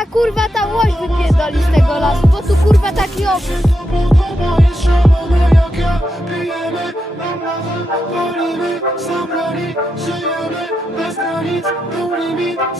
A kurwa ta łoś wypierdoli z tego lasu, bo tu kurwa taki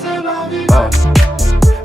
celawi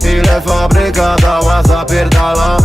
Ile fabryka dała, zapierdala.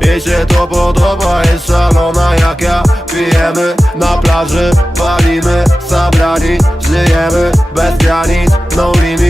Jej się to podoba, jest szalona jak ja. Pijemy na plaży, palimy Zabrani, żyjemy bez granic No limit,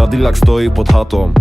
Cadillac stoi pod chatą.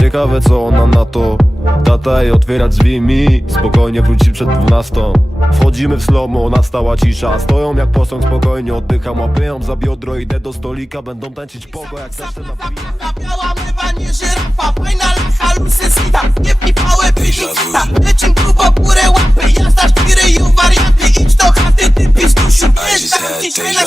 Ciekawe co ona na to. Tata jej otwiera drzwi mi Spokojnie wróci przed dwunastą. Wchodzimy w slomo, nastała cisza. Stoją jak posąg, spokojnie oddycham Łapię za biodro, idę do stolika Będą tańczyć pogo jak też na Biała mywa, nie żyrafa Fajna lacha, lusy sita Nie pipałe piżucita Lecim grubo górę łapy Jazda szpiry i warianty Idź do chaty, ty pistusiu Jest taki cię na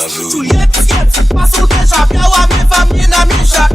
stuciu Jeb, jeb, pas uderza Biała mywa mnie namierza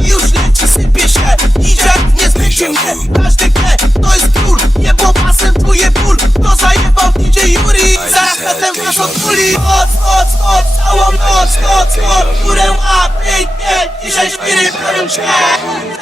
mnie Każdy wie, to jest król Niebo pasem, czuje ból To zajebał DJ Yuri Zaraz potem was odpuli. Noc, noc, noc Całą noc, noc, noc Górę łapy, nie Dzisiaj szpiry bawią się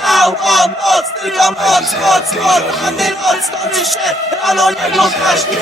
Całą noc, tylko noc, noc, noc A ty noc, skończy się Rano nie możesz, nie.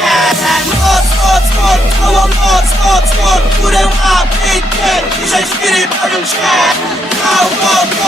Noc, noc, noc Całą noc, noc, noc. Górę łapy, nie Dzisiaj się Całą noc,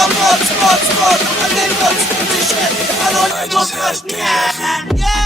tylko noc, noc, noc A ty noc, skończy się Rano nie możesz, nie Nie,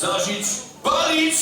Zasić, palić!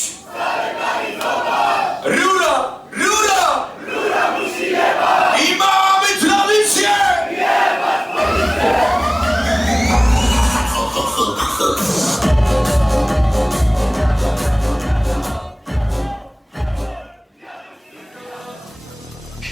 Rura!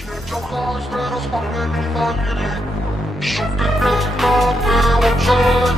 Śmiercią każde rozpalenie familii Żółty piękna wyłączeń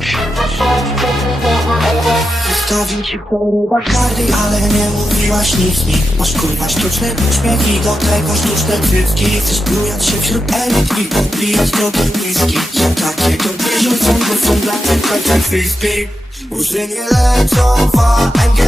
Siedzę sam z powodowy Wystawił ci choroba każdej, ale nie mówiłaś nic mi. Masz kurwa sztuczne uśmiech i do tego sztuczne cycki. Chcesz się wśród elit i podbijać krokiem bliski Są takie, to wyrzucą, bo są dla tych frisbee. Łzy nie lecą w AMG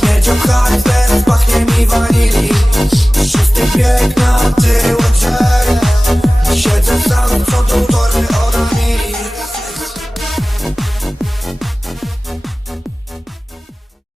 Śmiercią HSB pachnie mi wanili. Czysty piękny